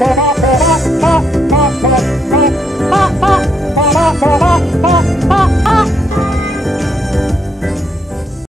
Come on.